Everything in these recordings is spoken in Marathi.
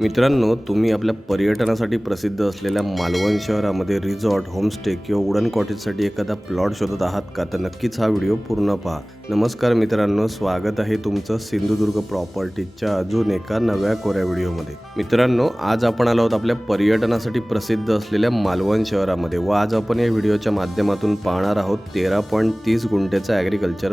मित्रांनो तुम्ही आपल्या पर्यटनासाठी प्रसिद्ध असलेल्या मालवण शहरामध्ये रिसॉर्ट होमस्टे किंवा वुडन कॉटेजसाठी एखादा प्लॉट शोधत आहात का? तर नक्कीच हा व्हिडिओ पूर्ण पहा. नमस्कार मित्रांनो स्वागत आहे तुमचं सिंधुदुर्ग प्रॉपर्टीच्या अजून एका नव्या कोऱ्या व्हिडिओमध्ये. मित्रांनो आज आपण आलो आहोत आपल्या पर्यटनासाठी प्रसिद्ध असलेल्या मालवण शहरामध्ये व आज आपण या व्हिडिओच्या माध्यमातून पाहणार आहोत तेरा पॉईंट तीस गुंठेचा ॲग्रिकल्चर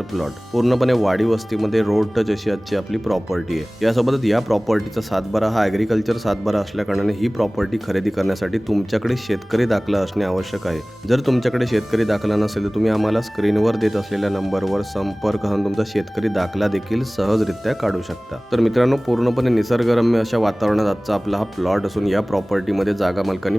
प्लॉट. पूर्णपणे वाडी वस्तीमध्ये रोड टच अशी आजची आपली प्रॉपर्टी आहे. यासोबतच या प्रॉपर्टीचा सातबारा हा ॲग्रिकल्चर सातबारा असल्याकारणाने ही प्रॉपर्टी खरेदी करण्यासाठी तुमच्याकडे शेतकरी दाखला असणे आवश्यक आहे. जर तुमच्याकडे शेतकरी दाखला नसेल तर तुम्ही आम्हाला स्क्रीनवर देत असलेल्या नंबरवर संपर्क साधून तुमचा शेतकरी दाखला देखील सहजरित्या काढू शकता. तर मित्रांनो पूर्णपणे निसर्गरम्य अशा वातावरणात आजचा आपला हा प्लॉट असून या प्रॉपर्टीमध्ये जागा मालकांनी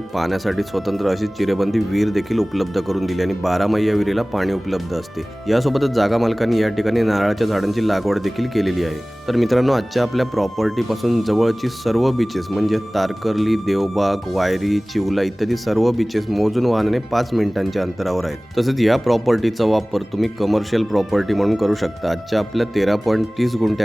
पाण्यासाठी स्वतंत्र अशी चिरेबंदी विहीर देखील उपलब्ध करून दिली आणि बारामाही या विहिरीला पाणी उपलब्ध असते. यासोबतच जागा मालकांनी या ठिकाणी नारळाच्या झाडांची लागवड देखील केलेली आहे. तर मित्रांनो आजच्या आपल्या प्रॉपर्टीपासून जवळची सर्व बीचेस म्हणजे तारकर्ली देवबाग वायरी चिवला इत्यादी सर्व बीचेस मोजून वाहनाने पाच मिनिटांच्या अंतरावर आहेत. तसेच या प्रॉपर्टीचा वापर तुम्ही कमर्शियल प्रॉपर्टी म्हणून करू शकता. आजच्या आपल्या तेरा पॉईंट तीस गुंठे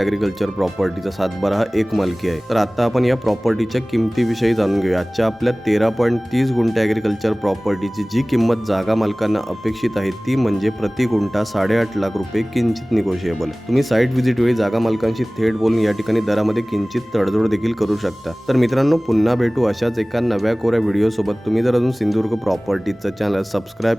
ॲग्रिकल्चर प्रॉपर्टीचा सातबारा हा एक मालकी आहे. तर आता आपण या प्रॉपर्टीच्या किमतीविषयी जाणून घेऊया. आजच्या आपल्या तेरा पॉईंट तीस गुंठे ॲग्रिकल्चर प्रॉपर्टीची जी किंमत जागा मालकांना अपेक्षित आहे ती म्हणजे प्रति गुंठा साडेआठ लाख रुपये किंचित निगोशिएबल तुम्ही साईट व्हिजिट वेळी जागा मालकांशी थेट बोलून या ठिकाणी दरामध्ये किंचित तडजोड देखील करू शकता. तर मित्रांनो पुन्हा भेटू अशाच एका नव्या कोऱ्या व्हिडिओसोबत तुम्ही जर अजून सिंधुदुर्ग प्रॉपर्टीचं चॅनल सबस्क्राईब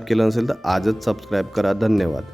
केलं नसेल तर आजच सबस्क्राईब करा. धन्यवाद.